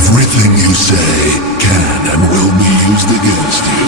Everything you say can and will be used against you.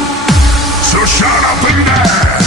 So shut up and dance!